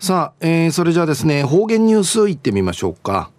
さあ、えー、それじゃあですね、方言ニュースいってみましょうか。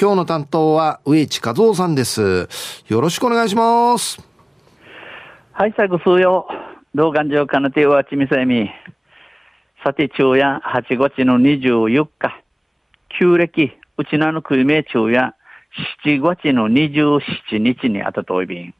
今日の担当は植地和夫さんです。よろしくお願いします。はい、最後数曜。動画上かなてはちみさえみ。さて、昼夜8月の24日。旧暦、うちなの国名昼夜7月の27日にあたといびん。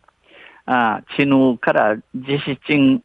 ああ、ちぬから実施賃、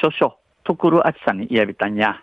諸々、とくるあちさんにやびたんや。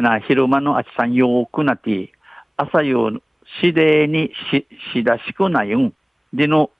な、昼間のあちさんよくなって、朝よしでにし、しだしくないん。での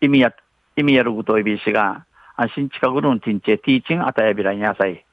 意味や、意味やることいびしが、安心近くのティンチェティーチンあたやびらにやさい。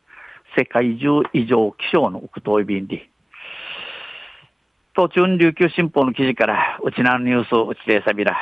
世界中異常気象のうくといびんで。途中琉球新報の記事から、うちなのニュースうちでさびら。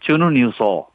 中のニュースを、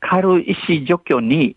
軽石除去に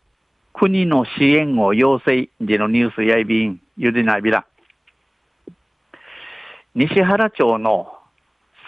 国の支援を要請でのニュースやいびん、ゆでなびら。西原町の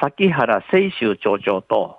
崎原清州町長と、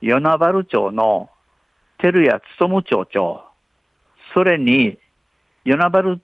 与那原町の照屋勉町長、それに、与那原、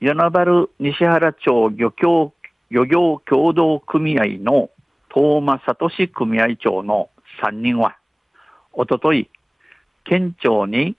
与那原西原町漁協、漁業協同組合の東間聡組合長の3人は、おととい、県庁に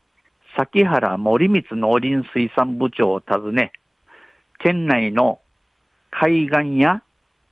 崎原森光農林水産部長を訪ね、県内の海岸や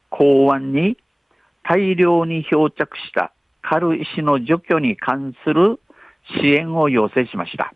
港湾に大量に漂着した軽石の除去に関する支援を要請しました。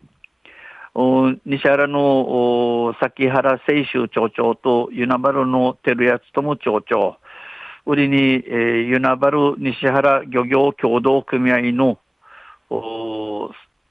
西原の崎原清州町長と与那原の照屋勉町長、売りに、えー、与那原西原漁業協同組合の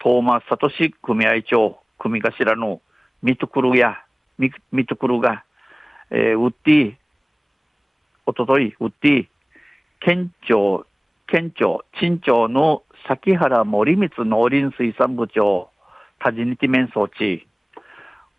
東間聡組合長、組頭のミトクルや、ミミトクルが、えー、ウッディ、おととい、ウッディ、県庁、県庁、陳町の崎原森光農林水産部長、タジニティメン装置、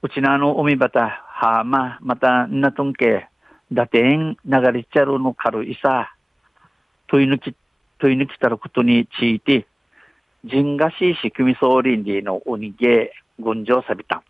うちなの海端、はーま、また、なとんけ、だてん、流れちゃるの軽いさ、とい抜き、とい抜きたることについて、人賀市仕組み総倫理のおにげ、群青さびた。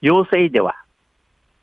要請では、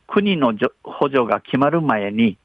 国の補助が決まる前に、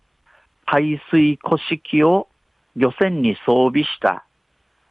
排水古式を漁船に装備した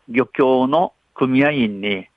漁協の組合員に、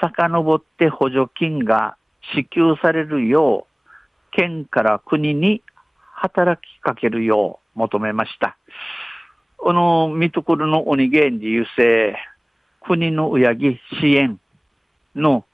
遡って補助金が支給されるよう、県から国に働きかけるよう求めました。この、見ところの鬼源自由性、国の親木支援の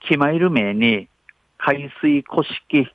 決まる名に、海水古式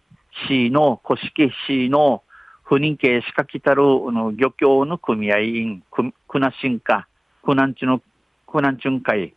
市の古式市の不認形しかきたる漁協の組合員、くなしんか、くなんちの、くなんちゅん会、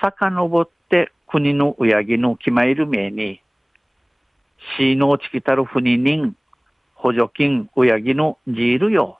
遡って国の親木の決まる名に、市のちきたる不認人、補助金親木のジールよ、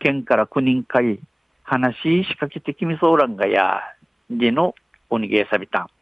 県から国人会、話し掛けてきみそうらんがや、でのおにげさびたん。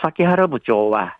崎原部長は、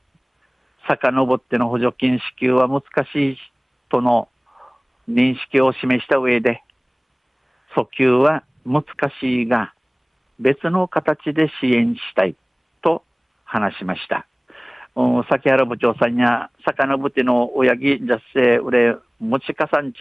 遡っての補助金支給は難しいとの認識を示した上で、訴求は難しいが、別の形で支援したいと話しました。うん崎原部長さんや、遡っての親木雑生、うれ、持ちかさんち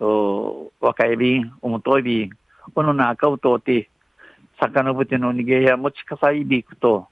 若い便、おもとい便、この中を通って、魚ぶての逃げや持ちかさいびくと、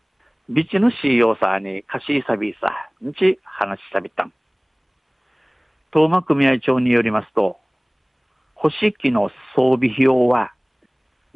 ビチのしようさに貸しさびさ、んち話しさびたん。東間組合長によりますと、欲しきの装備費用は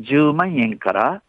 10万円から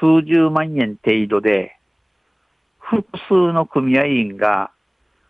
数十万円程度で、複数の組合員が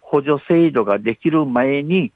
補助制度ができる前に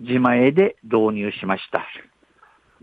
自前で導入しました。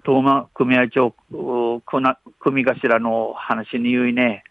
東間組合長、組頭の話に言うね、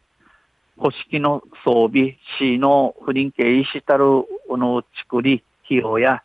古式の装備、市の不倫系石たるの作り費用や、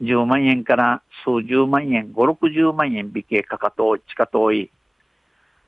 10万円から数十万円、5、60万円引けかかと、地下遠い、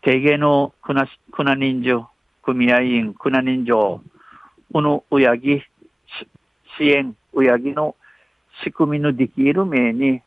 定芸の船船人情、組合員、船人情、このうやぎ、支援、うやぎの仕組みのできる名に、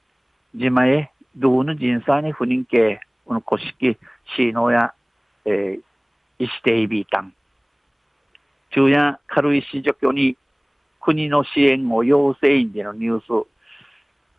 自前、どうの人さに不人形、この古式、シーノや、えー、石テイビータン。中夜軽石除去に国の支援を要請員でのニュース、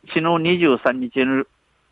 昨日23日の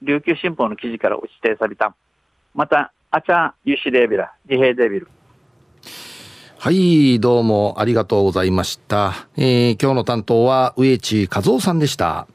琉球新報の記事から指定された。また、あちゃゆしレービラ、自閉デビル。はい、どうもありがとうございました。えー、今日の担当は植地和夫さんでした。